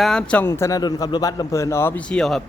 ครับช่องธนดลขับรถบัสลำเพลินอ๋อพี่เชี่ยวครับ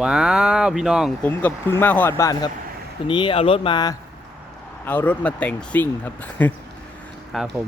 ว้าวพี่น้องผมกับพึ่งมาฮอดบ้านครับทีนี้เอารถมา เอารถมาแต่งซิ่งครับครับผม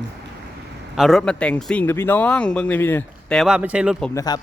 เอารถมาแต่งซิ่งเลยพี่น้องเบิ้งเลยพี่เนี่ยแต่ว่าไม่ใช่รถผมนะครับ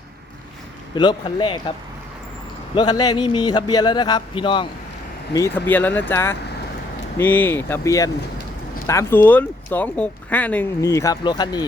เป็นรถคันแรกครับ รถคันแรกนี่มีทะเบียนแล้วนะครับ พี่น้องมีทะเบียนแล้วนะจ๊ะนี่ทะเบียนสามศูนย์สองหกห้าหนึ่งนี่ครับรถคันนี้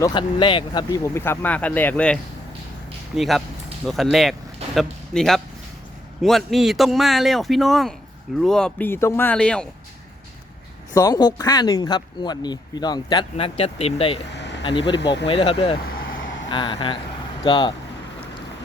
รถคันแรกนะครับที่ผมไปขับมาคันแรกเลย นี่ครับรถคันแรกครับนี่ครับ งวดนี้ต้องมาแล้วพี่น้องรวบดีต้องมาแล้วสองหกห้าหนึ่งครับงวดนี้พี่น้องจัดนักจัดเต็มได้ อันนี้ไม่ได้บอกไว้นะครับเด้ออ่าฮะก็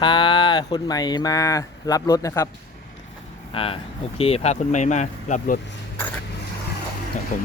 พาคนใหม่มารับรถนะครับ อ่าโอเคพาคนใหม่มารับรถครับผม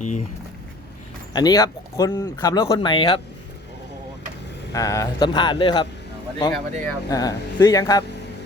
นี่อันนี้ครับคนขับรถคนใหม่ครับ อ่า สัมผัสเลยครับ สวัสดีครับสวัสดีครับ อ่าซื้อยังครับ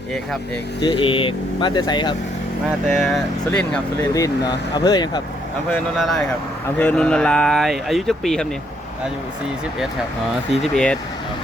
เอกครับเอกชื่อเอกมาแต่ไสครับมาแต่สุรินทร์ครับสุรินทร์รินทร์เนาะอำเภอยังครับอำเภอโนนทไร่ครับอำเภอนนทลาย อายุจักปีครับเนี่ยอายุ41ครับอ๋อสี่สิบเอ็ดครับ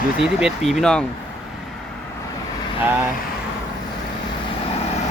อยู่สี่สิบเอ็ดปีพี่น้อง อ่า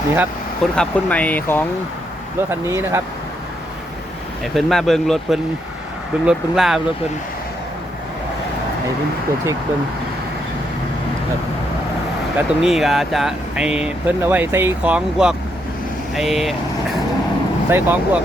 นี่ครับ คนขับคนใหม่ของรถคันนี้นะครับ ไอ้เพิ่นมาเบิงรถเพิ่นเบิงรถเบิ่งล่ารถเพิ่นไอ้เพิ่นตัวจเช็คเพิ่นครับแล้วตรงนี้ก็จะให้เพิ่นเอาไว้ใส่ของพวกไอ้ใส่ของพวก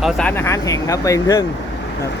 ข้าวสารอาหารแห้งครับไปเรื่องครับ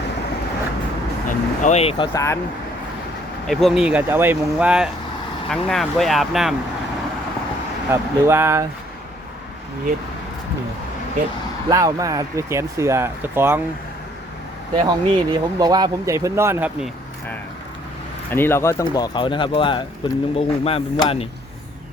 เอาไว้ข้าวสารไอ้พวกนี้ก็จะไว้มองว่าทั้งน้ำไว้อาบน้ำครับหรือว่าเฮ็ดนี่ เฮ็ดเล้ามาไปแขนเสือเจะของ แต่ห้องนี้นี่ผมบอกว่าผมใจเพิ่นนอนครับนี่ อ่า อันนี้เราก็ต้องบอกเขานะครับ เพราะว่าคุณยังบ่ฮู้มากเป็นว่านี่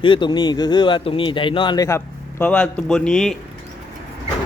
คือตรงนี้ก็คือว่าตรงนี้ใจนอนเลยครับ เพราะว่าตรงบนนี้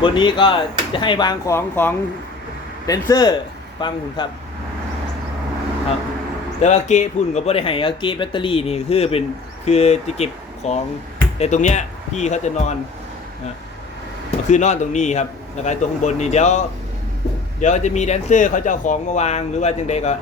บนนี้ก็จะให้วางของของแดนเซอร์ฟังคุณครับ ครับ แต่ว่าเกพุ่นก็บ่ได้ให้เกแบตเตอรี่นี่คือเป็นคือจะเก็บของ แต่ตรงเนี้ยพี่เขาจะนอนนะ คือนอนตรงนี้ครับแล้วก็ตรงบนนี่เดี๋ยว เดี๋ยวจะมีแดนเซอร์เขาจะเอาของมาวางหรือว่าจังใดก็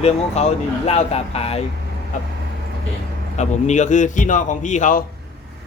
เรื่องของเขานี่เล่าตากผายครับโอเคครับผมนี่ก็คือที่นอนของพี่เขา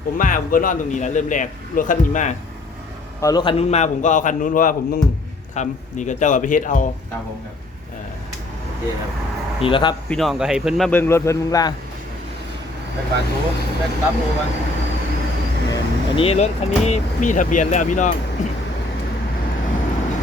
ผมมาผมก็นอนตรงนี้แหละเริ่มแรกรถคันนี้มาพอรถคันนู้นมาผมก็เอาคันนู้นเพราะว่าผมต้องทำนี่ก็เจ้ากับไปเฮ็ดเอาตามผมครับเอ่อโอเคครับนี่แหละครับ พี่น้องก็ให้เพิ่นมาเบิ่งรถเพิ่นมึงล่าเป็นบานทูเป็นรับทูมัน อันนี้รถคันนี้มีทะเบียนแล้วพี่น้อง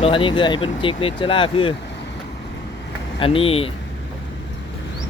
รถคันนี้คือให้เป็นจ็กเลจล่าคือ อันนี้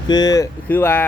คือคือว่า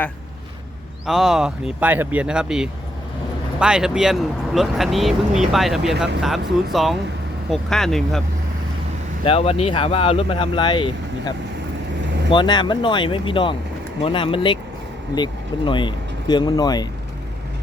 อ๋อนี่ป้ายทะเบียนนะครับดีป้ายทะเบียนรถคันนี้เพิ่งมีป้ายทะเบียนครับ302651ครับ แล้ววันนี้ถามว่าเอารถมาทำอะไรนี่ครับหมอหน้ำมันหน่อยไหมพี่น้องหมอหน้ำมันเล็กเล็กมันหน่อยเครื่องมันหน่อย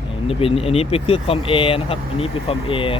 อันนี้เป็นอันนี้เป็นเครื่องคอมแอร์นะครับ อันนี้เป็นคอมแอร์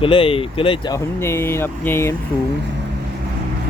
ก็เลยก็เลยจะเอาให้มันใหญ่ครับใหญ่ให้มันสูง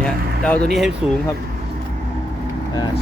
เนี่ยจะเอาตัวนี้ให้สูงครับ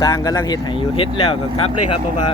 สร้างกำลังเฮ็ดให้อยู่เฮ็ดแล้วก็ครับเลยครับเพราะว่า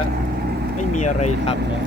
ไม่มีอะไรทำนะ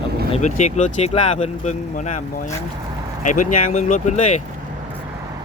ครับผมให้เพิ่นเช็ครถเช็คล่าเพิ่นเบิ่งหมอน้ำหมอยังให้เพิ่นยางเบิ่งรถเพิ่นเลย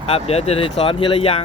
ครับเดี๋ยวจะได้สอนทีละอย่าง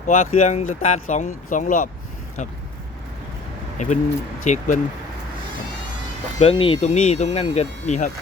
เพราะว่าเครื่องสตาร์ทสองสองรอบครับให้เพิ่นเช็คเพิ่น เบิ้งนี่ตรงนี้ตรงนั่นก็นี่ครับ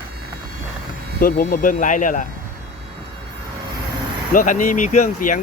ส่วนผมมาเบิ้งไลฟ์แล้วล่ะรถคันนี้มีเครื่องเสียง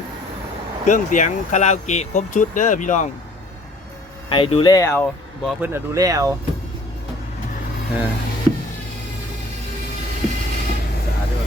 เครื่องเสียงคาราโอเกะครบชุดเด้อพี่น้องให้ดูแลเอาบอกเพื่อนอะดูแลเอาอ่าสะอาดด้วย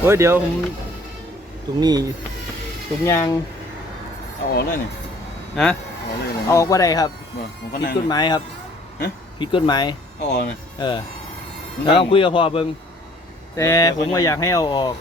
โอ้ยเดี๋ยวผมตรงนี้ตรงยางเอาออกเลยนี่นะเอาออกเลยเอาออกว่าได้ครับบ่ผมก็ผิดนั่งกฎหมายครับฮะ ผิดกฎหมายเอาออกเลยเออเราต้องคุยกับพ่อเบิงแต่ผมก็อยากให้เอาออก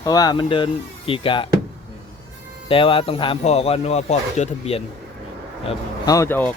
เพราะว่ามันเดินกีกะ แต่ว่าต้องถามพ่อก่อนว่าพ่อไปจดทะเบียนครับเขาจะออก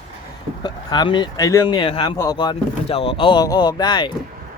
ถามไอ้เรื่องเนี่ยถามพ่อก่อนมันจะเอาออกเอาออกเอาออกได้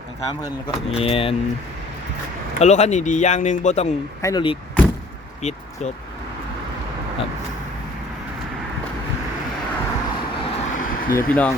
ทางถามเพิ่นแล้วก็เนียนเอารถคันนี้ดีอย่างหนึ่งบ่ต้องให้โนลิกปิดจบครับนี่พี่น้อง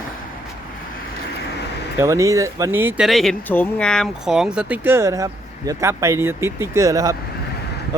เดี๋ยววันนี้วันนี้จะได้เห็นโฉมงามของสติกเกอร์นะครับ เดี๋ยวกลับไปนี่จะติดสติกเกอร์แล้วครับ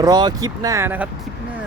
รอคลิปหน้านะครับ คลิปหน้า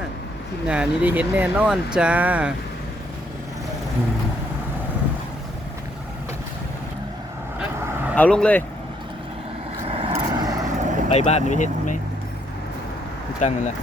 คลิปหน้านี้ได้เห็นแน่นอนจ้าเอาลงเลย จะไปบ้านไปเห็นไหมม่ตั้งกันละ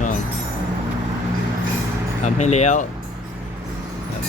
น้องทำให้แล้วครับ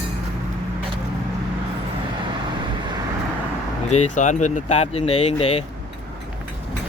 เดี๋ยวสอนเพิ่นตาร์ทยังไงยังไง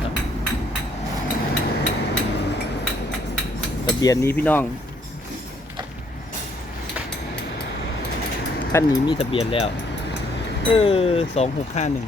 ครับทะเบียนนี้พี่น้องขั้นนี้มีทะเบียนแล้ว เออสองหกห้าหนึ่ง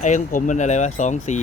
ไอ้ของผมมันอะไรวะสองสี่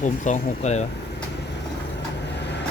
ผมสองหกอะไรวะ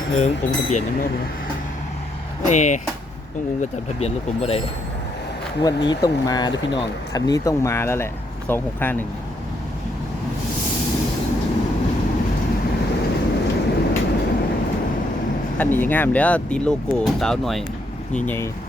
เออผมทะเบียนยังโน้ตนะเอ๊ต้องอุ้งก็จำทะเบียนรถผมบ่ได้ งวดนี้ต้องมาด้วยพี่น้อง คันนี้ต้องมาแล้วแหละสองหกห้าหนึ่งคันนี้งามแล้วตีโลโก้สาวหน่อยใหญ่ๆ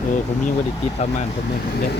เออผมยังไม่ได้ติดประมาณผมเลยผมเลย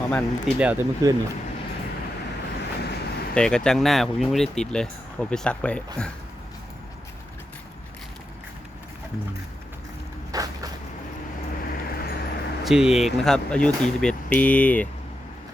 ประมาณติดแล้วแต่เมื่อคืนนี่แต่กระจังหน้าผมยังไม่ได้ติดเลย ผมไปซักไว้ ชื่อเอกนะครับ อายุ 41 ปี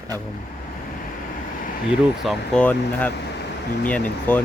ครับผม มีลูกสองคนนะครับ มีเมียหนึ่งคน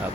ครับ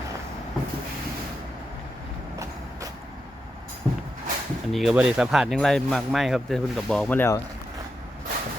อันนี้ก็บริสัมผัสยังไรมากไม่ครับแต่เพิ่นก็บอกมาแล้ว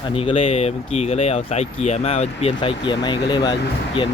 อันนี้ก็เลยเมื่อกี้ก็เลยเอาสายเกียร์มาเปลี่ยนสายเกียร์ไหมก็เลยว่าเปลี่ยน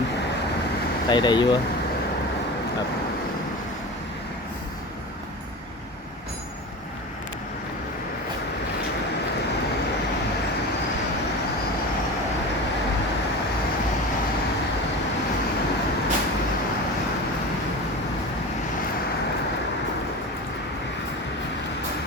ใส่ได้อยู่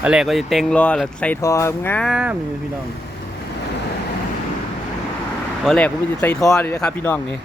อันแรก็จะเต็งรอแล้วใส่ทองามอยู่พี่น้องตอนแรกผมจะใส่ทอเลยนะครับ พี่น้องนี่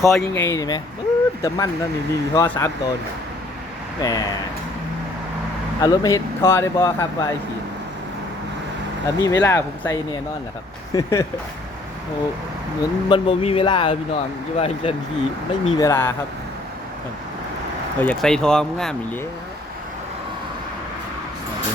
ทอยังไงนี่ไหมปื๊ดจะมั่นนั่นนี่นี่ทอสามตนแหมอารถไม่เห็นทอได้บอครับว่าไอขี้มีเวลาผมใส่เนี่ยนอนแหละครับโอ้เหมือนมันบ่มีเวลาครับพี่น้องที่ว่าทันทีไม่มีเวลาครับเราอยากใส่ทองงามอีกแล้ เด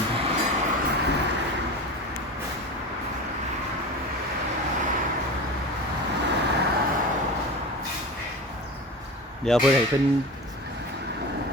ี๋ยวเพิ่นให้เพิ่น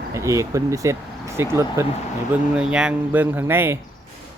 ให้เอกเพิ่นไปเซ็ตซิกรถเพิ่นให้เบิ่งยางเบิ่งข้างใน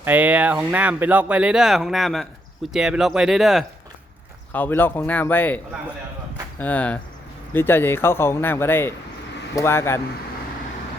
ไอ้ห้องน้ำไปล็อกไว้เลยเด้อห้องน้ำอะกุญแจไปล็อกไว้เลยเด้อเขาไปล็อกห้องน้ำไว้ฝรั่งมาแล้วก่อนเออหรือจะใหญ่เข้าเขาห้องน้ำก็ได้บ่ว่ากัน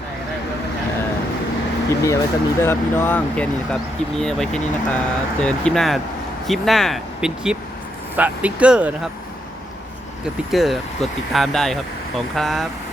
ได้ได้เพื่อนมันยัง เอ่อค ลิปนี้เอาไว้สำนี้ด้อครับพี่น้องแค่นี้นะครับคลิปนี้เอาไว้แค่นี้นะครับเจอกันคลิปหน้าคลิปหน้าเป็นคลิปสติกเกอร์นะครับกดติกเกอร์กดติดตามได้ครับขอบคุณครับ